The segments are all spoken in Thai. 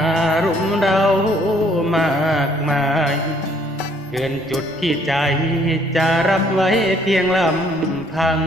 อารุมเรามากมาย เกินจุดที่ใจจะรับไว้เพียงลำพัง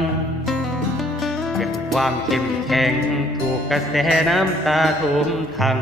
เกิดความเข้มแข็งถูกกระแสน้ำตาท่วมทัง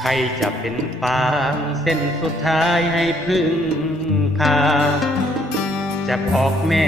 ใครจะเป็นฟางเส้นสุดท้ายให้พึ่งพา จะบอกแม่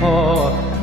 พ่อ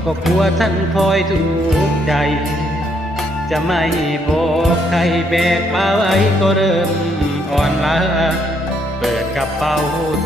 ก็กลัวท่านคอยทุกข์ใจ จะไม่บอกใครแบกมาไว้ก็เริ่มอ่อนล้าเปิดกระเป๋า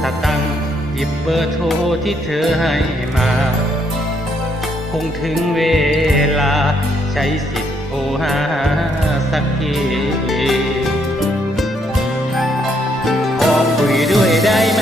สตังค์หยิบเบอร์โทรที่เธอให้มา คงถึงเวลาใช้สิทธิ์โทรหาสักทีขอคุยด้วยได้ไหม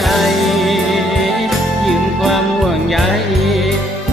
ยืมความห่วงใย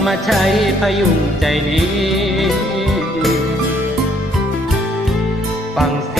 มาใช้พยุงใจนี้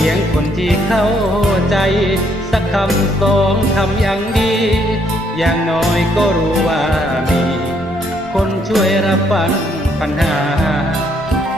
สียงคนที่เข้าใจ สักคำสองคำอย่างดี อย่างน้อยก็รู้ว่ามี คนช่วยรับฟังปัญหา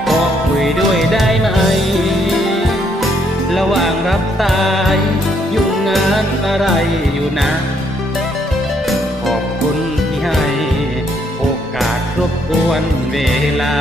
ขอคุยด้วยได้ไหม ระหว่างรับสาย ยุ่งงานอะไรอยู่นะ ขอบคุณที่ให้ โอกาสรบกวนเวลา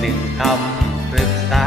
หนึ่งคำปรึกษา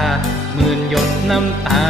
หมื่นหยดน้ำตา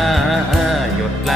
หยดไหล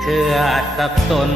เธออาจสับสน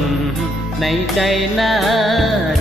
ในใจน่า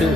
ดู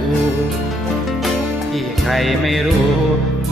ที่ใครไม่รู้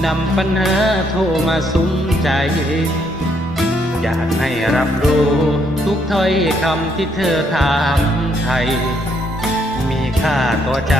นำปัญหาโทรมาสุมใจ อยากให้รับรู้ทุกถ้อยคำที่เธอถามไทย มีค่าต่อใจ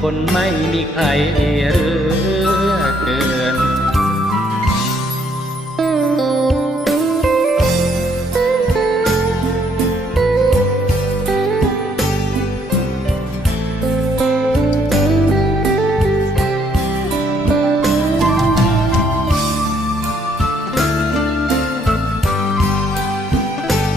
คนไม่มีใครเรือ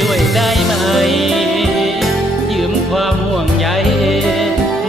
ด้วยได้ไหม ยืมความห่วงใย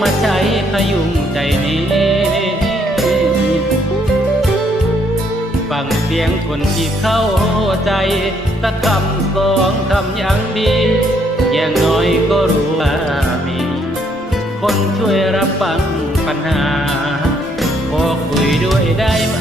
มาใช้พยุงใจนี้ฟังเสียงคนที่เข้าใจสักคำสองคำอย่างดีอย่างน้อยก็รู้ว่ามี คนช่วยรับฟังปัญหาขอคุยด้วยได้ไหม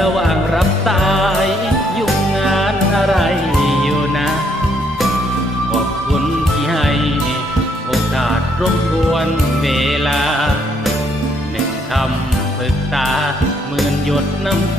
ระหว่างรับสาย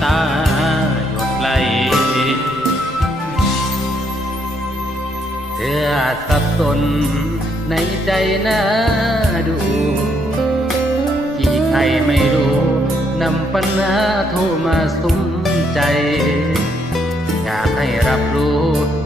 ำตาหยดไหลเธออาจสับสนในใจน่าดูที่ใครไม่รู้นำปัญหาโทรมาสุมใจ อยากให้รับรู้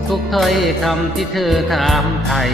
ทุกถ้อยคำที่เธอถามไทย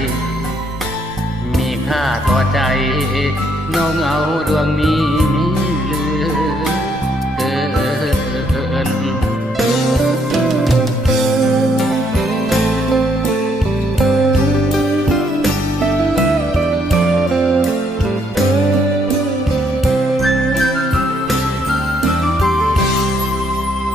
มีค่าต่อใจเงเงาดวงนี้